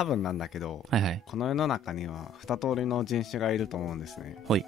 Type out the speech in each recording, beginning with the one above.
多分なんだけどはいはい。この世の中には二通りの人種がいると思うんですねほい。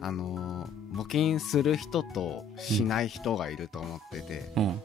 あのー募金する人としない人がいると思ってて、うん。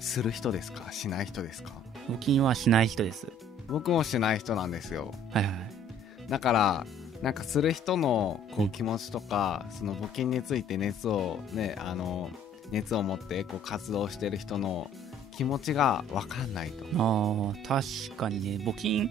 する人ですか？しない人ですか？募金はしない人です。僕もしない人なんですよはいはい。だからなんかする人のこううん気持ちとか、その募金について熱をねあの熱を持ってこう活動してる人の気持ちが分かんないと。ああ、確かにね、募金、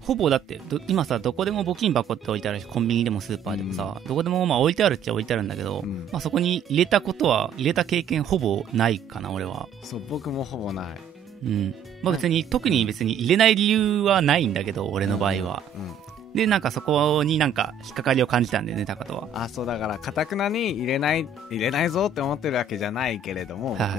ほぼだって、ど今さ、どこでも募金箱って置いてあるし、コンビニでもスーパーでもさ、どこでもまあ置いてあるっちゃ置いてあるんだけど、うん。まあそこに入れたことは、入れた経験ほぼないかな、俺は。そう僕もほぼない。うん。まあ別に、特に別に入れない理由はないんだけど、俺の場合は。うんで、なんかそこになんか引っかかりを感じたんだよね、高とは。あそうだからかたくなに入れない入れないぞって思ってるわけじゃないけれども、はい僕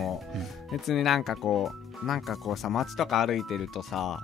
も別になんかこうなんかこうさ街とか歩いてるとさ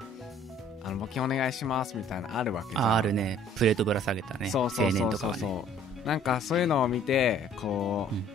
あの募金お願いしますみたいなのあるわけじゃんああるね、プレートぶら下げたね、そうそう青そうそう。そうなんかそういうのを見てこう、うん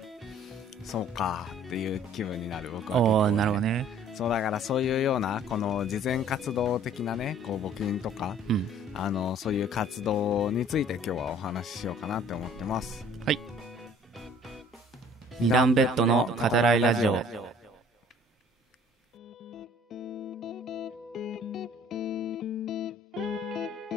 そうかっていう気分になる僕はねーなるほどね。そうだからそういうようなこの慈善活動的なねこう募金とかうん。あのそういう活動について今日はお話ししようかなって思ってます。二段ベッドの語らいラジオ。は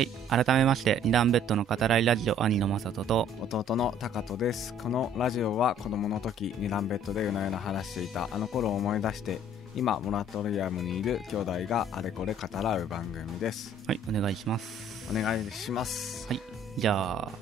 い。改めまして、二段ベッドの語らいラジオ、兄の正人と、弟のタトです。このラジオは子供の時二段ベッドで夜な夜な話していた。あの頃を思い出して今モラトリアムにいる兄弟があれこれ語らう番組ですはい、お願いします。お願いしますじゃあ、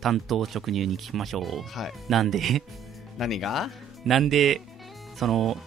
担当直入に聞きましょう。はいなんで？何が？なんで、その、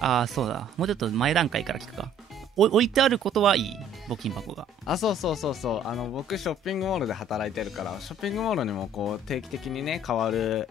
ああ、そうだ。もうちょっと前段階から聞くか。お置いてあることはいい？募金箱が。あそうそうそうそうあの僕ショッピングモールで働いてるからショッピングモールにもこう定期的にね変わる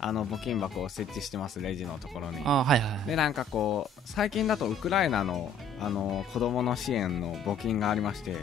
あの募金箱を設置してますレジのところにああ、はいはいはい。でなんかこう最近だとウクライナのあの子供の支援の募金がありまして、ん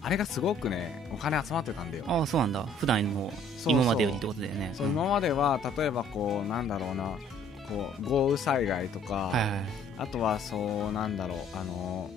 あれがすごくねお金集まってたんだよああ、そうなんだ。普段の今までよりってことだよね。そう今までは例えばこうなんだろうなこう豪雨災害とか、はいはい。あとはそうなんだろうあの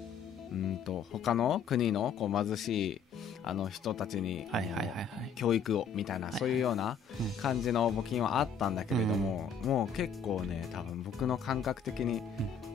うんと他の国のこう貧しいあの人たちに、はいはいはいはい。教育をみたいな、はいそういうようなうん感じの募金はあったんだけれども、もう結構ね多分僕の感覚的に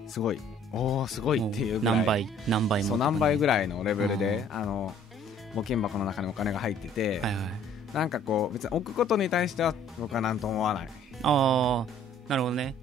すごい、おおすごいっていうぐらい何倍、何倍も。そう何倍ぐららいのレベルで、あの募金箱の中にお金が入ってて、はいはい。なんかこう別に置くことに対しては僕は何とも思わないああ、なるほどね。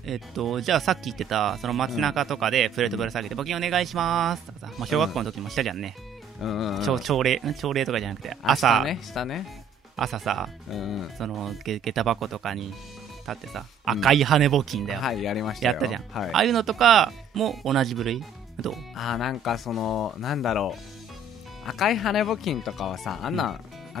えっと、じゃあさっき言ってた、その街中とかでプレートぶら下げて、募金お願いしますとかさ、まあ、小学校の時もしたじゃんね。うんうん、うん、朝朝礼、ん朝礼とかじゃなくて、あ朝、下ね下ね。朝さ、うんうん。そのげ下駄箱とかに立ってさ、うん。赤い羽募金だよ。はいやりましたよ。やったじゃん。はい。ああいうのとかも同じ部類？どう？あーなんかそのなんだろう。赤い羽募金とかはさあんなん、あ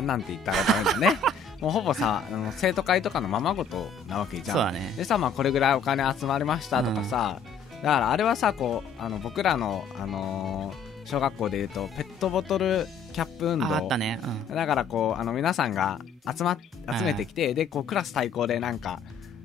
んなんって言ったらダメだね。もうほぼさあの生徒会とかのままごとなわけじゃん。そうだね。でさ、まあ、これぐらいお金集まりましたとかさ、だからあれはさこうあの僕らの、あのー小学校でいうとペットボトルキャップ運動。ああったね。うん。だからこうあの皆さんが集まっ集めてきて、でこうクラス対抗でなんか、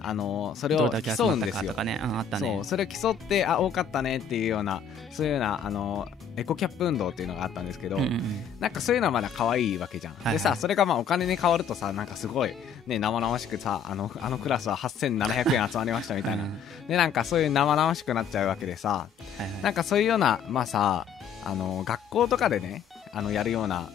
あのーそれを競うんですよかとかね。うん、あったね。そう。それを競ってあ多かったねっていうようなそういうようなあのエコキャップ運動っていうのがあったんですけど、うんうんうん。なんかそういうのはまだ可愛いわけじゃん、はいはい。でさそれがまあお金に変わるとさなんかすごいね生々しくさあのあのクラスは8700円集まりましたみたいな、うん。でなんかそういう生々しくなっちゃうわけでさはいはい。なんかそういうようなまあさあの学校とかでねあのやるような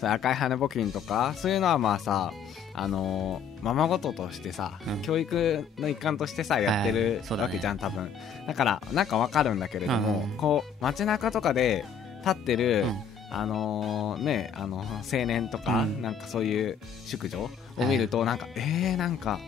そ赤い羽募金とかそういうのはまあさあのままごととしてさ、うん。教育の一環としてさやってはい。るわけじゃん、多分。だからなんかわかるんだけれども、うんこう街中とかで立ってる、うん。あのねあの青年とか、うん。なんかそういう宿女を見ると、なんかえー、なんか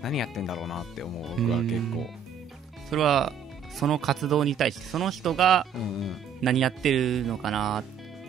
何やってんだろうなって思う僕は結構。それは、その活動に対して、その人がうんうん何やってるのかな？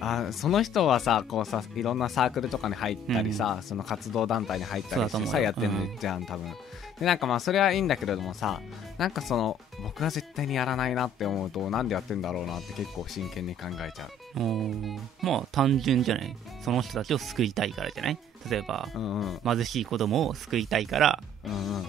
あその人はさこうさいろんなサークルとかに入ったりさ、その活動団体に入ったりしてさやってるじゃん、多分。でなんかまあそれはいいんだけれどもさなんかその僕は絶対にやらないなって思うとなんでやってんだろうなって結構真剣に考えちゃう。うんまあ単純じゃない？その人たちを救いたいからじゃない？例えばうんうん。貧しい子供を救いたいからうんうん。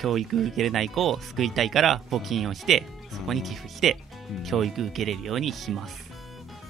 教育受けれない子を救いたいから募金をして校に寄付してうん教育受けれるようにします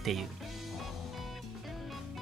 っていう。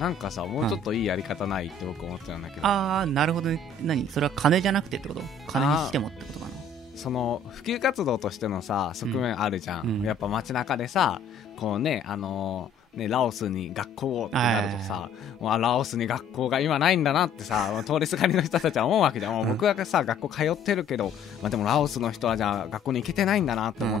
なんかさもうちょっといいやり方ないって僕思っちゃうんだけど、ああなるほどね。何？それは金じゃなくてってこと？金にしてもってことかな。その普及活動としてのさ側面あるじゃん、うん。やっぱ街中でさこうねあのーね、ラオスに学校をってなるとさ、もうあラオスに学校が今ないんだなってさ、通りすがりの人たちは思うわけじゃん、もう僕はさ、学校通ってるけど、まあ、でもラオスの人はじゃあ学校に行けてないんだなって思っ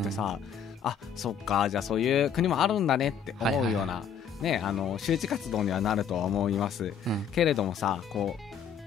てさ、あそっか、じゃあそういう国もあるんだねって思うような、ね、あの周知活動にはなるとは思います。うん。けれどもさこ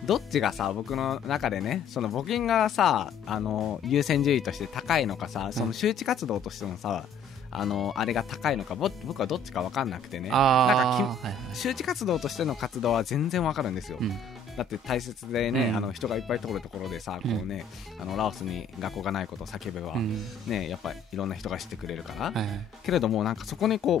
うどっちがさ僕の中でねその募金がさあの優先順位として高いのかさその周知活動としてのさ、あのあれが高いのかぼ僕はどっちか分かんなくてね。なんあかあはいはい。き周知活動としての活動は全然分かるんですよ、うんだって大切でね、うん。あの人がいっぱい通るところでさ、こうねあのラオスに学校がないことを叫べば、うん。ね、やっぱりいろんな人が知ってくれるから、はいはい。けれどもなんかそこにこう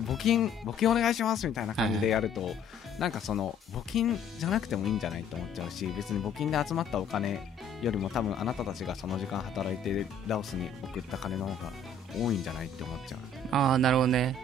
募金募金お願いしますみたいな感じでやると、なんかその募金じゃなくてもいいんじゃないと思っちゃうし別に募金で集まったお金よりも多分あなたたちがその時間働いてラオスに送った金の方が多いんじゃないって思っちゃう。ああなるほどね。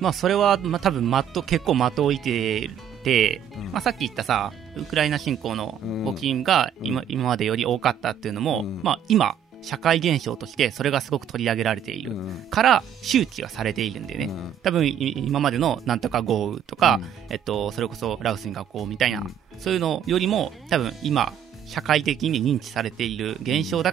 まあそれは、まあ、多分的結構的を置いてて、うん。まあ、さっき言ったさウクライナ侵攻のうん。募金が今,、うん。今までより多かったっていうのも、うん。まあ、今社会現象としてそれがすごく取り上げられている、うん。から周知がされているんでね、うん。多分い今までのなんとか豪雨とか、うん。えっと、それこそラオスに学校みたいな、うん。そういうのよりも多分今社会的に認知されている現象だ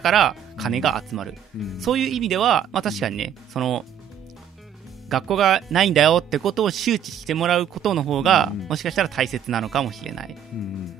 から金が集まる、うん。そういう意味では、まあ、確かにねその学校がないんだよってことを周知してもらうことの方が、うんもしかしたら大切なのかもしれない。うん。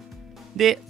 で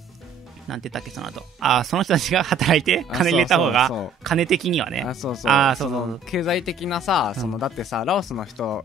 なんて言ったっけその後。ああその人たちが働いてあ金入れた方が金的にはね。あそうそう。あーそう経済的なさ、うん。そのだってさラオスの人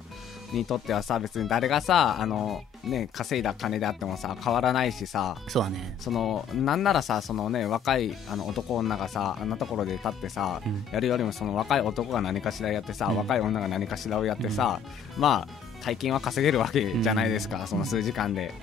にとってはさ別に誰がさあの、ね、稼いだ金であってもさ変わらないしさそうだね。そのなんならさその、ね、若いあの男女がさあんなところで立ってさ、うん。やるよりもその若い男が何かしらやってさ、うん。若い女が何かしらをやってさ、まあ大金は稼げるわけじゃないですか、うん。その数時間で。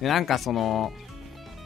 でなんかその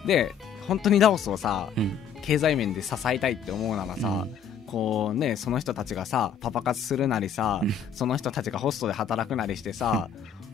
で本当にラオスをさうん。経済面で支えたいって思うならさ、こうねその人たちがさパパ活するなりさ、うん。その人たちがホストで働くなりしてさ、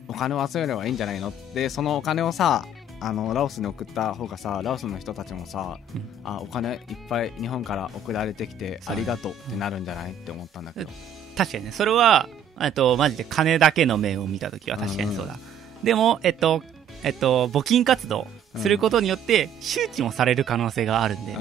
お金を集めればいいんじゃないの？でそのお金をさあのラオスに送った方がさラオスの人たちもさ、うん。あお金いっぱい日本から送られてきてありがとうってなるんじゃないって思ったんだけど、確かにね。それはえっとマジで金だけの面を見たときは確かにそうだ、でもえっとえっと募金活動することによって周知もされる可能性があるんで、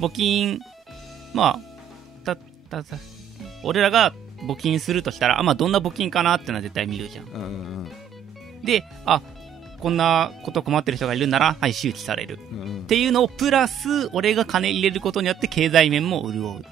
募金まあたたた俺らが募金するとしたらあまあどんな募金かなってのは絶対見るじゃん。うんうんであこんなこと困ってる人がいるならはい周知される。うんうん。っていうのをプラス俺が金入れることによって経済面も潤う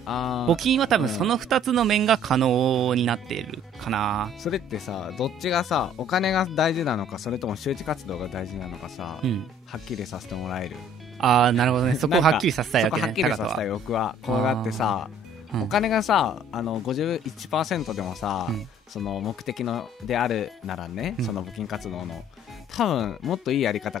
募金は多分うんその2つの面が可能になっているかな。それってさどっちがさお金が大事なのかそれとも周知活動が大事なのかさ、うん。はっきりさせてもらえる？ああなるほどね。そこをはっきりさせたいわけね。そこはっきりさせたい高僕はこうやってさ、うん。お金がさあの51%でもさ、うん。その目的のであるならね、うん。その募金活動の多分もっといいやり方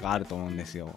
があると思うんですよ。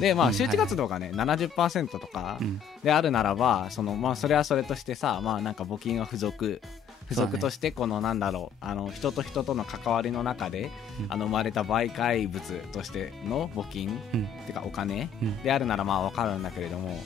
でまあうん周知活動がね、70%とかはい。はいうん。であるならばそのまあそれはそれとしてさまあなんか募金は付属付属としてこのなんだろうあの人と人との関わりの中で、うん。あの生まれた媒介物としての募金、うん。ってかお金、うん。であるならまあわかるんだけれども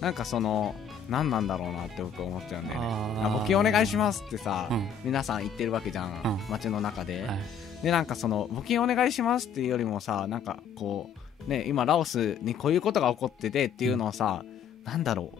なんかその何なんだろうなって僕思っちゃうんだよね。募金お願いしますってさ、うん。皆さん言ってるわけじゃん、うん。街の中で、はいでなんかその募金お願いしますっていうよりもさなんかこうね今ラオスにこういうことが起こっててっていうのをさ、なんだろ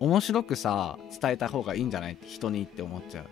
う面白くさ伝えた方がいいんじゃない？人にって思っちゃう。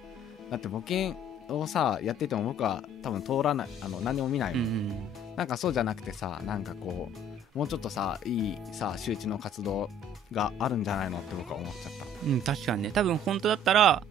だって募金をさやってても僕は多分通らないあの何も見ないもん、うんうんなんかそうじゃなくてさなんかこうもうちょっとさいいさ周知の活動があるんじゃないのって僕は思っちゃった。うん、確かにね。多分本当だったら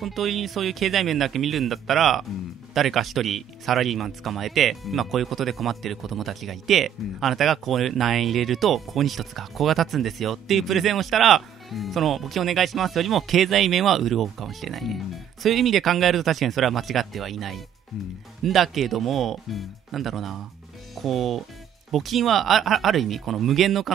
本当にそういう経済面だけ見るんだったらうん。誰か一人サラリーマン捕まえて、うん。今こういうことで困ってる子供たちがいて、うん。あなたがこう何円入れるとここに一つ学校が立つんですよっていうプレゼンをしたら、うん。その募金お願いしますよりも経済面は潤うかもしれないね、うん。そういう意味で考えると確かにそれは間違ってはいない。うん。んだけどもうん。なんだろうな。こう募金はある意味この無限の可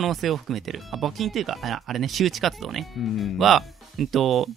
能性を含めてる。あ募金っていうかああれね周知活動ね。うん。は、うんと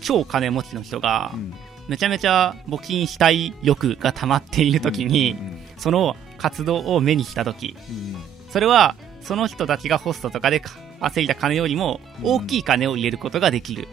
超金持ちの人がう、ん。めちゃめちゃ募金したい欲が溜まっている時に、うん。その活動を目にした時、うん。それは、その人たちがホストとかで稼いだ金よりも大きい金を入れることができる。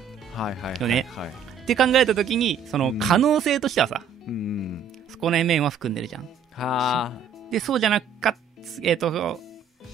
よねはいって考えた時に、その可能性としてはさ、うんそこの面は含んでるじゃん。はあ。で、そうじゃなかっえっ、と、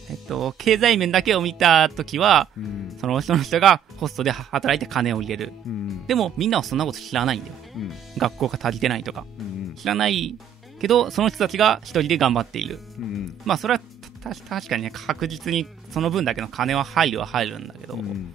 えっ、と、経済面だけを見た時は、うん。その人の人がホストで働いて金を入れる。うん。でも、みんなはそんなこと知らないんだよ。うん。学校が足りてないとか。うん知らないけど、その人たちが一人で頑張っている。うんまあ、それはた確かにね、確実にその分だけの金は入るは入るんだけど、っうん。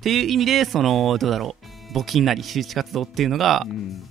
ていう意味で、その、どうだろう、募金なり周知活動っていうのが、うん。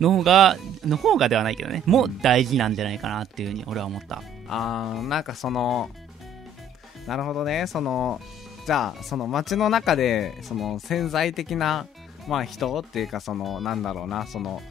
の方が、の方がではないけどね、もう大事なんじゃないかなっていうふうに俺は思った。あーなんかそのなるほどね。そのじゃあその街の中でその潜在的なまあ人っていうかそのなんだろうな。その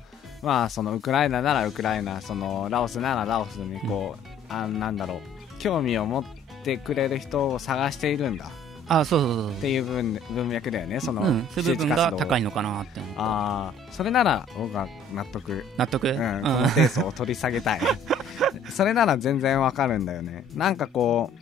まあそのウクライナならウクライナそのラオスならラオスにこう、あなんだろう。興味を持ってくれる人を探しているんだ。あ、そうそうそうっていう文文脈だよね。その、うん、そういう部分が高いののかなって。ああそれなら僕は納得。納得、うん、このペースを取り下げたい。それなら全然わかるんだよね。なんかこう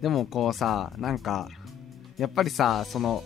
でもこうさなんかやっぱりさその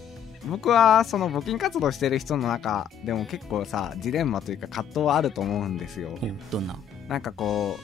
僕はその募金活動してる人の中でも結構さジレンマというか葛藤はあると思うんですよおどんな？なんかこ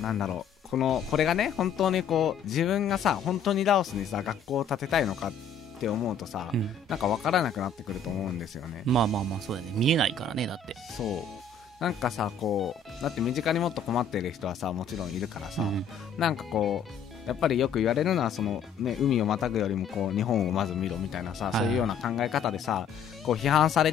うなんだろうこのこれがね本当にこう自分がさ本当にラオスにさ学校を建てたいのかって思うとさ、うん。なんか分からなくなってくると思うんですよねまあまあまあ、そうだよね。見えないからね、だって。そうなんかさこうだって身近にもっと困っている人はさもちろんいるからさ、うんなんかこうやっぱりよく言われるのはその、ね、海をまたぐよりもこう日本をまず見ろみたいなさ、はい。そういうような考え方でさこう批判され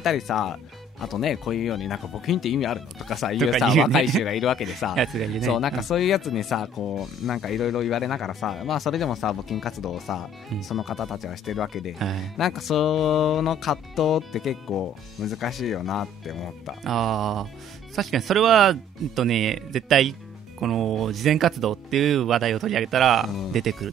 たりさあとねこういうようになんか募金って意味あるのとかさ言うさ若い人がいるわけでさ。そうなんかそういうやつにさこうなんかいろいろ言われながらさまあそれでもさ募金活動をさうん。その方たちはしてるわけで、はい。なんかその葛藤って結構難しいよなって思った。ああ、確かにそれは、うんとね、絶対、この、慈善活動っていう話題を取り上げたらうん。出てくる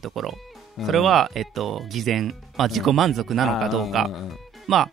ところ。うん。それは、えっと、偽善、まあ、自己満足なのかどうか、んんんまあ、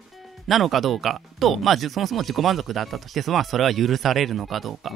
なのかどうかと、うん。まあ、じそもそも自己満足だったとして、まあ、それは許されるのかどうか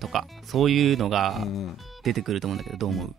とか、そういうのが出てくると思うんだけど、どう思う？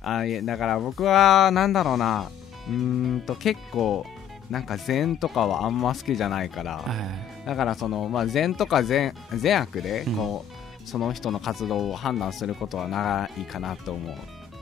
あいやだから僕はなんだろうな。うーんと結構なんか禅とかはあんま好きじゃないから、はいだからその、まあ、禅とか善善悪でうん。こう、その人の活動を判断することはないかなと思う。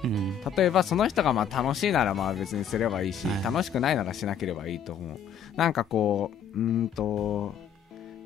うん。例えばその人がまあ楽しいならまあ別にすればいいし、はい。楽しくないならしなければいいと思う。なんかこううーんと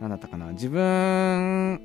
なんだったかな。自分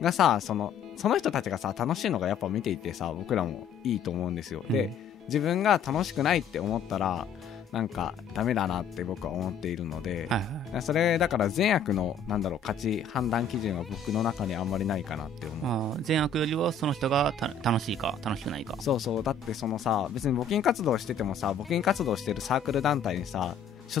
がさそのその人たちがさ楽しいのがやっぱ見ていてさ僕らもいいと思うんですよ、で自分が楽しくないって思ったらなんかダメだなって僕は思っているので、はいはい。それだから善悪のなんだろう価値判断基準は僕の中にあんまりないかなって思うまあ、善悪よりはその人がた楽しいか楽しくないか。そうそうだってそのさ別に募金活動しててもさ募金活動してるサークル団体にさ所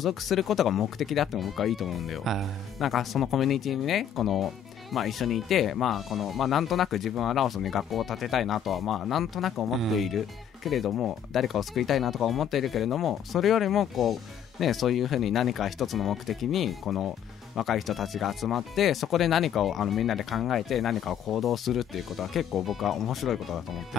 属することが目的であっても僕はいいと思うんだよ、はいなんかそのコミュニティにねこのまあ一緒にいてまあこのまあなんとなく自分はラオスに学校を建てたいなとはまあなんとなく思っているけれども、誰かを救いたいなとか思っているけれどもそれよりもこうねそういうふうに何か一つの目的にこの若い人たちが集まってそこで何かをあのみんなで考えて何かを行動するっていうことは結構僕は面白いことだと思って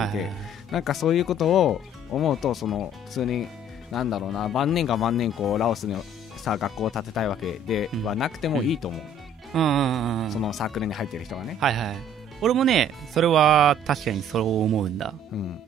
いて、なんかそういうことを思うとその普通になんだろうな万人が万人こうラオスにさ学校を建てたいわけではなくてもいいと思う、うんうんうんうん。そのサークルに入ってる人がね、はいはい。俺もね、それは確かにそう思うんだ。うん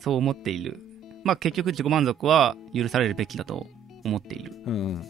そう思っている。まあ結局自己満足は許されるべきだと思っている。うん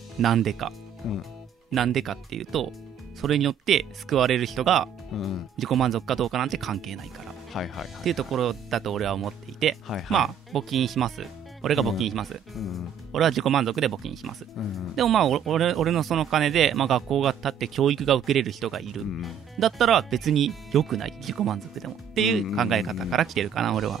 なんでか。うんなんでかっていうと、それによって救われる人がうん自己満足かどうかなんて関係ないから。っはいはいはいていうところだと俺は思っていて、はいはいまあ募金します。俺が募金します。うん。俺は自己満足で募金します。うん。でもまあお俺俺のその金で、まあ、学校が建って教育が受けれる人がいる。うん。だったら別に良くない。自己満足でも。っていう考え方から来てるかな、俺は。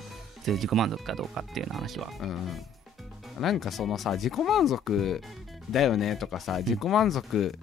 そういう自己満足かどうかっていう話は。うん。なんかそのさ自己満足だよねとかさ自己満足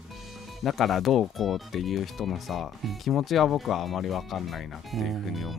だからどうこうっていう人のさ、うん。気持ちは僕はあまり分かんないなっていうふうに思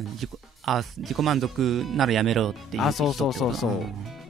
う、自己あ自己満足ならやめろっていうあそうそうそうそう。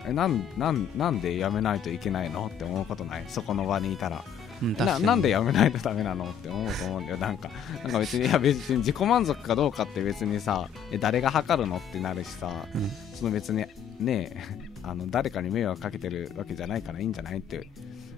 えなんなんなんでやめないといけないの？って思うことない？そこの場にいたら。うん、確かに。ななんでやめないとダメなの？って思うと思うんだよ。なんか なんか別にいや別に自己満足かどうかって別にさえ誰が測るのってなるしさうん。その別にね あの誰かに迷惑かけてるわけじゃないからいいんじゃないって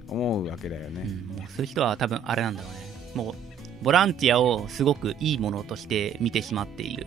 思うわけだよね、うんもうそういう人は多分あれなんだろうね。もうボランティアをすごくいいものとして見てしまっている。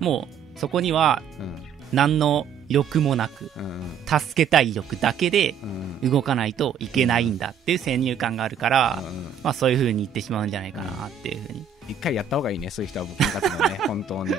もうそこにはうん。何の欲もなくうんうん。助けたい欲だけでうん動かないといけないんだっていう先入観があるから、うんまあ、そういう風に言ってしまうんじゃないかなっていう風に。一回やった方がいいねそういう人は僕の活動ね 本当に。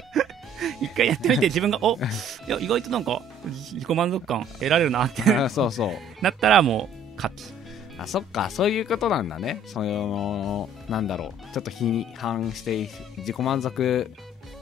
一回やってみて自分がおいや意外となんか自己満足感得られるなってあ そうそう。なったらもう勝ちあそっかそういうことなんだね。そのなんだろう。ちょっと批判してい自己満足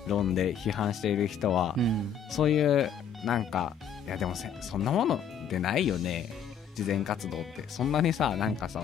論で批判している人は、うん。そういうなんかいやでもせそんなものでないよね。慈善活動って。そんなにさなんかさ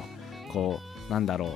こうなんだろう。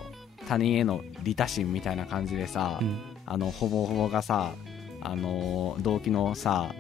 他人への利他心みたいな感じでさ、うん。あのほぼほぼがさあの動機のさ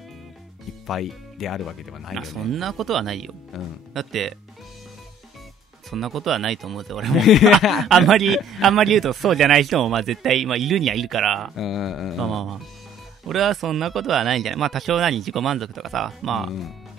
いっぱいであるわけではないよあそねんなことはないよ。うん。だってそんなことはないと思うぜ俺も。あんまりあんまり言うとそうじゃない人もまあ絶対、まあ、いるにはいるから、うんうんうん。まあまあまあ。俺はそんなことはないんじゃない。まあ多少なり自己満足とかさ。まあ、うん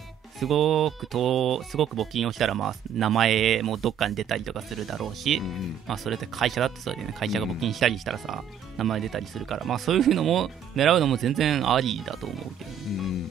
すごくとすごく募金をしたらまあ名前もどっかに出たりとかするだろうし、うんうん。まあ、それって会社だってそうでね。会社が募金したりしたらさ、名前出たりするから、まあ、そういうのも狙うのも全然ありだと思うけど、うん。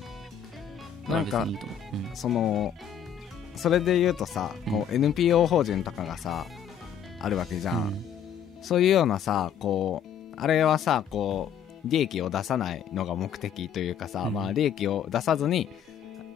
まあなんか別にいいと思う、うん。そのそれで言うとさ、こう NPO 法人とかがさあるわけじゃん、そういうようなさこうあれはさこう利益を出さないのが目的というかさ、うん。まあ利益を出さずに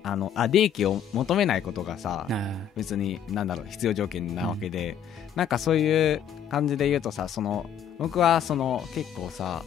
あのあ利益を求めないことがさ、別になんだろう必要条件なわけで、なんかそういう感じで言うとさその僕はその結構さ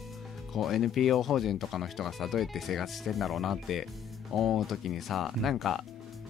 こう NPO 法人とかの人がさどうやって生活してんだろうなって思う時にさ、うん。なんか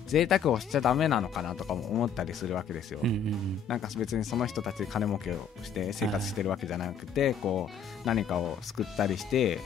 贅沢をしちゃダメなのかなとかも思ったりするわけですよ、うんうんうん。なんか別にその人たち金儲けをして生活してるわけじゃなくて、こう何かを救ったりして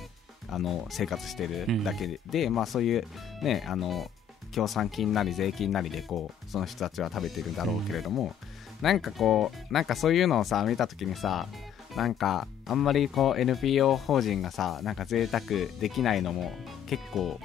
あの生活してるだけで、でまあそういうねあの協賛金なり税金なりでこうその人たちは食べてるんだろうけれども、なんかこうなんかそういうのをさ見た時にさなんかあんまりこう NPO 法人がさなんか贅沢できないのも結構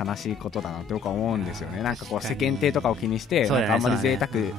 悲しいことだなって僕は思うんですよね。なんかこう世間体とかを気にして、あんまり贅沢ね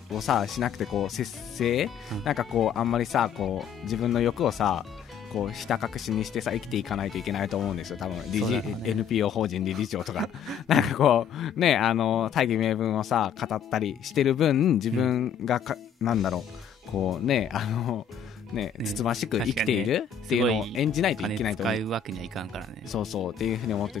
をさしなくてこう節制、うん。なんかこうあんまりさこう自分の欲をさこうひた隠しにしてさ生きていかないといけないと思うんですよ。多分理事、ね。NPO 法人理事長とか。なんかこうねあの大義名分をさ語ったりしてる分自分がか、なんだろう。こうねあのねねつつましく生きているっていうのを演じないといけないと思う。金使うわけにはいかんからね。そうそうっていうふうに思って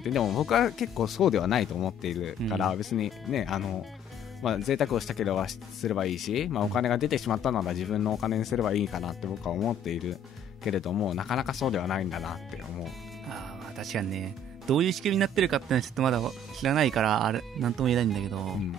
て。でも僕は結構そうではないと思っているから、うん。別にねあのまあ贅沢をしたければしすればいいし、まあ、お金が出てしまったなら自分のお金にすればいいかなって僕は思っているけれどもなかなかそうではないんだなって思う。あ確かにね。どういう仕組みになってるかってのはちょっとまだ知らないからあれなんとも言えないんだけど、うん。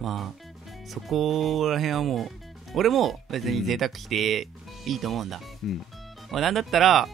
まあそこら辺はもう俺も別に贅沢していいと思うんだ、うん。まあ、なんだったら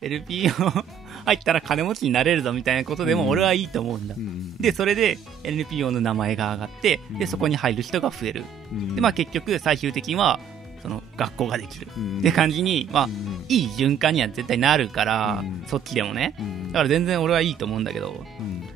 LPO 入ったら金持ちになれるぞみたいなことでうん。も俺はいいと思うんだ、うんでそれで NPO の名前が上がってうん。でそこに入る人が増える、うん。でまあ結局最終的にはその学校ができる。うんって感じに、まあうんいい循環には絶対なるから、うんそっちでもね。うんだから全然俺はいいと思うんだけどうん。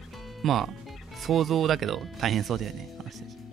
まあ想像だけど大変そうだよね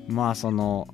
まあその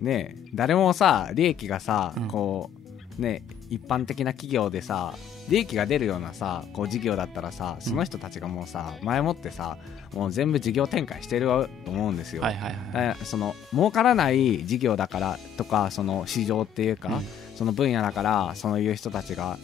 ね誰もさ利益がさ、うん。こうね一般的な企業でさ利益が出るようなさこう事業だったらさその人たちがもうさ、前もってさもう全部事業展開してると思うんですよ、はいはいはいえその儲からない事業だからとかその市場っていうか、うん。その分野だからそういう人たちが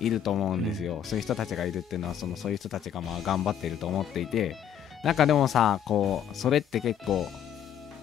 いると思うんですよ、そういう人たちがいるっていうのはそのそういう人たちがまあ頑張っていると思っていてなんかでもさこうそれって結構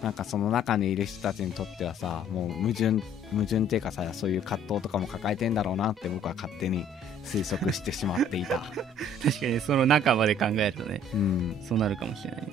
なんかその中にいる人たちにとってはさもう矛盾矛盾っていうかさそういう葛藤とかも抱えてんだろうなって僕は勝手に推測してしまっていた、確かにその中まで考えるとねうん、そうなるかもしれない。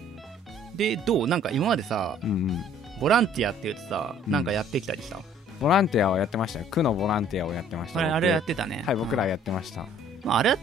でどう？なんか今までさうんうん。ボランティアって言うとさうん。なんかやってきたりした、ボランティアをやってましたよ。区のボランティアをやってました僕あれあれやってたね。はい僕らうん。やってました、まあ、あれは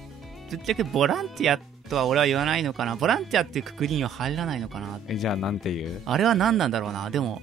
ぶっちゃけボランティアっとは俺は言わないのかなボランティアっていうくくりには入らないのかなえじゃあなんていう？あれは何なんだろうな。でも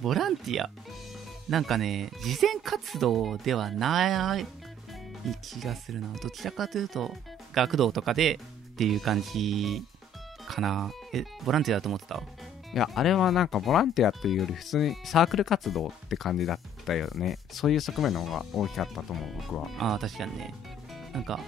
ボランティア。なんかね慈善活動ではない気がするな。どちらかというと学童とかでっていう感じかな。えボランティアだと思ってた？いやあれはなんかボランティアっていうより普通にサークル活動って感じだったよね。そういう側面の方が大きかったと思う僕は。ああ確かにね。なんか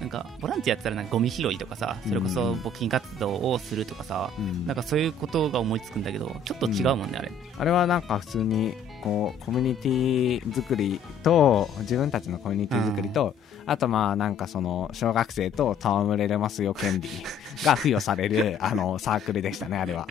なんかボランティアって言ったらなんかゴミ拾いとかさそれこそ募金活動をするとかさ、うん。なんかそういうことが思いつくんだけどちょっと違うもんね、あれ。あれはなんか普通にこうコミュニティ作りと自分たちのコミュニティ作りとあとまあなんかその小学生と戯れれますよ権利 が付与されるあのサークルでしたねあれは。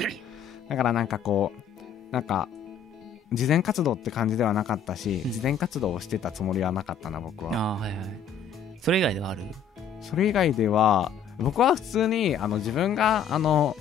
だからなんかこうなんか慈善活動って感じではなかったしうん。慈善活動をしてたつもりはなかったな僕は。ああはいはい。それ以外ではある？それ以外では僕は普通にあの自分があの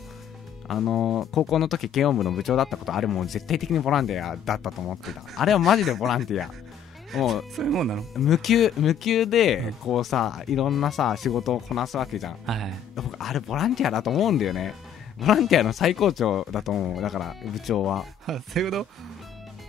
あの高校の時軽音部の部長だったことあれもう絶対的にボランティアだったと思ってた。あれはマジでボランティア。もうそういうもんなの？無給無給うん。でこうさいろんなさ仕事をこなすわけじゃん。はいはい。僕あれボランティアだと思うんだよね。ボランティアの最高潮だと思う。だから部長は。あそういうこと？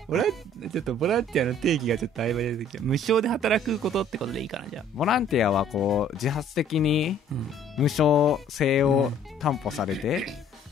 ボランちょっとボランティアの定義がちょっと曖昧で出てきた。無償で働くことってことでいいかなじゃあ、ボランティアはこう自発的にうん、無償性を担保されて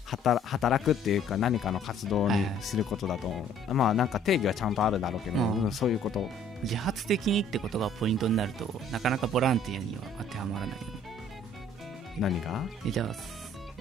働働くっていうか何かの活動にすることだと思う、まあなんか定義はちゃんとあるだろうけど、うん。うんそういうこと。自発的にってことがポイントになるとなかなかボランティアには当てはまらない何が？えじゃあ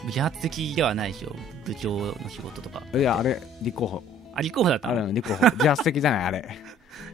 自発的ではないでしょ。部長の仕事とか。いやあれ立候補あ立候補だったあの？れ立候補。自発的じゃないあれ。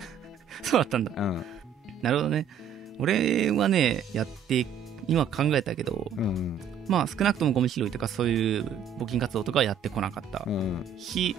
そうだったんだ。うん。なるほどね。俺はねやって今考えたけどうんまあ少なくともゴミ拾いとかそういう募金活動とかはやってこなかった。うん。し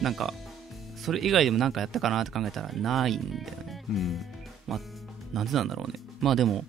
なんかそれ以外でも何かやったかなって考えたらないんだよね。うん。なんでなんだろうね。まあでも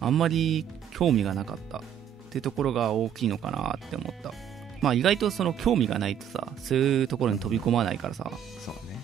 あんまり興味がなかったっていうところが大きいのかなって思ったまあ意外とその興味がないとさそういうところに飛び込まないからさ。そうね。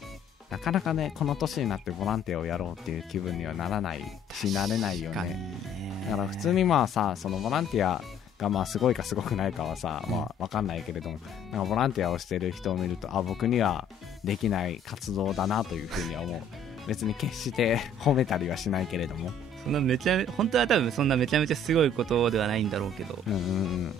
なかなかねこの年になってボランティアをやろうっていう気分にはならないしなれないよね。ね。だから普通にまあさそのボランティアがまあすごいかすごくないかはさ、うん。まあわかんないけれどもなんかボランティアをしてる人を見るとあ僕にはできない活動だなというふうには思う。別に決して褒めたりはしないけれども。そんなめちゃめ本当は多分そんなめちゃめちゃすごいことではないんだろうけど。うんうんうん。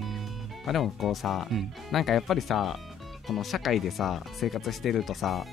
うまあでもこうさ、ーん。なんかやっぱりさこの社会でさ生活してるとさ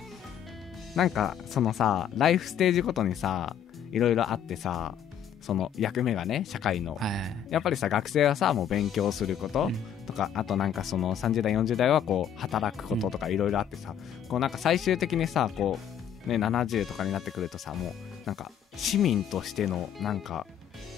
なんかそのさライフステージごとにさいろいろあってさその役目がね社会の、はいやっぱりさ学生はさもう勉強すること、うん。とかあとなんかその30代40代はこう働くこととかいろいろあってさ、こうなんか最終的にさこう、ね、70とかになってくるとさもうなんか市民としてのなんか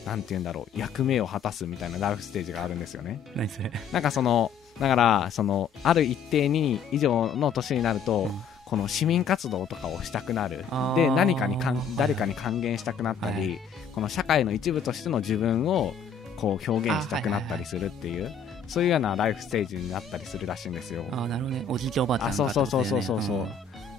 なんて言うんだろう役目を果たすみたいなライフステージがあるんですよね。何それ？なんかそのだからそのある一定に以上の年になると、うん。この市民活動とかをしたくなる。で何かにかんはい誰かに還元したくなったり、はいこの社会の一部としての自分をこう表現したくなったりするっていう、そういうようなライフステージになったりするらしいんですよ。ああなるほどね。おじいちゃんおばあちゃんがあそうそうそうそうそう。そうね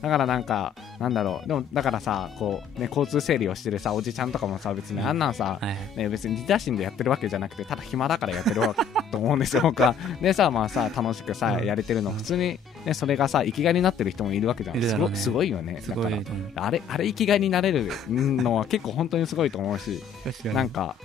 だからなんかなんだろう。でもだからさこう、ね、交通整理をしてるさおじちゃんとかもさ別にうんあんなん。さ、ね、別にリーダーシンでやってるわけじゃなくてただ暇だからやってるわ と思うんですよ僕は。でさまあさ楽しくさ、うん。やれてるのうん普通に、ね、それがさ生きがいになってる人もいるわけじゃん。すごすごいよね。すだからあれあれ生きがいになれるのは結構本当にすごいと思うし なんか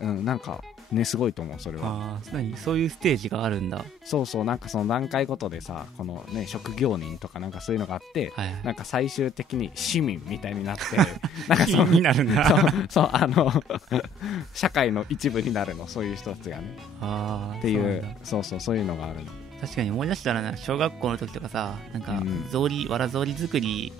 うんなんかねすごいと思うそれは。ああ何？そういうステージがあるんだ。そうそうなんかその段階ごとでさこのね職業人とかなんかそういうのがあってはいなんか最終的に市民みたいになって なんかそのになるんだ。そうあの 社会の一部になるのそういう人たちがね。ああっていうそうそうそうそういうのがあるの。確かに思い出したらな小学校の時とかさなんかうん。草履わら草履作り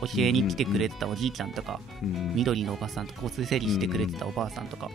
教えに来てくれてたおじいちゃんとか、うん。緑のおばさんとか交通整理してくれてたおばあさんとか、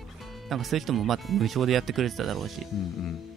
なんかそういう人もまた無償でやってくれてただろうしうんうん。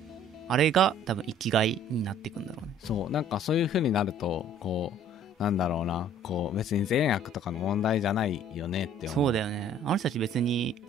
あれが多分生きがいになっていくんだろうね。そうなんかそういう風になるとこうなんだろうな。こう別に善悪とかの問題じゃないよねって思そうだよね。あの人たち別に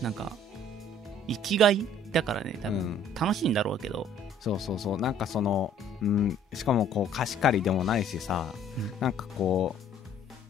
なんか生きがいだからね多分、うん。楽しいんだろうけど。そうそうそう。なんかその、うん、しかもこう貸し借りでもないしさ、うん。なんかこ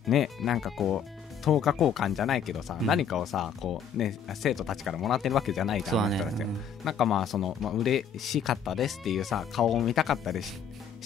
うねなんかこう10日交換じゃないけどさ、うん何かをさこう、ね、生徒たちからもらってるわけじゃないじゃんそうだねうんなんかまあその、まあ、嬉しかったですっていうさ顔を見たかったりし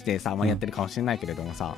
てさ、まあ、やってるかもしれないけれどもさ、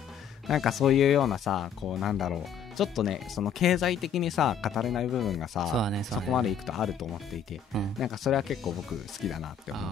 なんかそういうようなさこうなんだろうちょっとねその経済的にさ語れない部分がさそうだねそこまでいくとあると思っていてうんなんかそれは結構僕好きだなって思う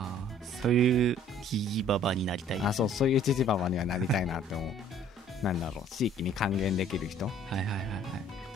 そういうキジババになりたいあそうそういう父ババにはなりたいなって思うなんだろう地域に還元できる人はいはいはいはい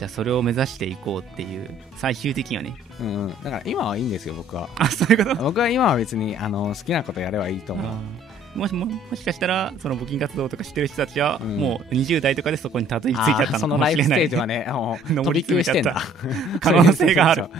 じゃあそれを目指していこうっていう最終的にはね。うんうん。だから今はいいんですよ僕は。あそういうこと？僕は今は別にあの好きなことやればいいと思う。もしももしかしたらその募金活動とかしてる人たちは、うん。もう20代とかでそこにたどり着いちゃったのかもしれない。ライフステージはね 登り詰めちゃった。可能性がある。そう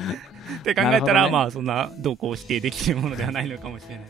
って考えたら、ね。まあそんな動向を否定できるものではないのかもしれない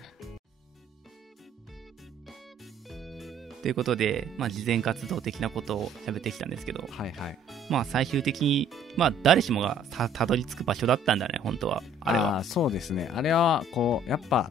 ということで、まあ、慈善活動的なことを喋ってきたんですけど、はいはい。まあ、最終的に、まあ、誰しもがたたどり着く場所だったんだね本当は。あれは。ーそうですね。あれはこうやっぱ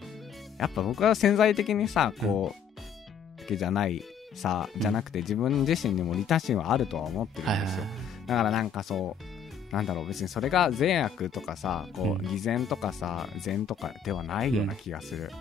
やっぱ僕は潜在的にさこう、だけじゃないさじゃなくて自分自身にも利他心はあるとは思ってるんですよ、だからなんかそうなんだろう別にそれが善悪とかさこう、うん。偽善とかさ善とかではないような気がする、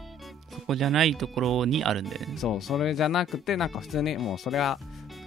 そこじゃないところにあるんだよね。そうそれじゃなくてなんか普通にもうそれは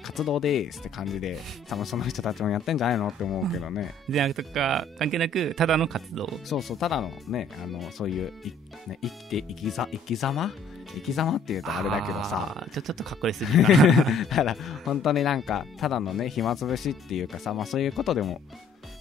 活動ですって感じで多分 その人たちもやってんじゃないのって思うけどね。善悪とか関係なくただの活動。そうそうただのねあのそういうい、ね、生きて生きざ生き様？生き様っていうとあれだけどさ。ちょちょっとかっこよすぎるな。だから本当になんかただのね暇つぶしっていうかさ、まあ、そういうことでも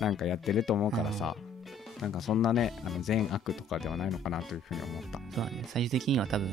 なんかやってると思うからさなんかそんなねあの善悪とかではないのかなというふうに思った。そうだね。最終的には多分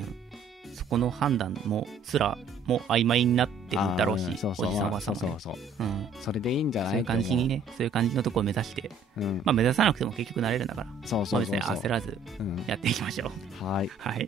そこの判断もすらも曖昧になってるだろうしあーそうそう。おじさんおばさんもね。そうそうそうう。ん。それでいいんじゃそうないいう感じにねそういう感じのところを目指して。うん。まあ目指さなくても結局なれるんだから。そうそうそうそう。焦らずうん。やっていきましょう。はい。はい。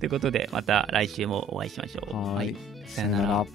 ということでまた来週もお会いしましょう。はい。さよなら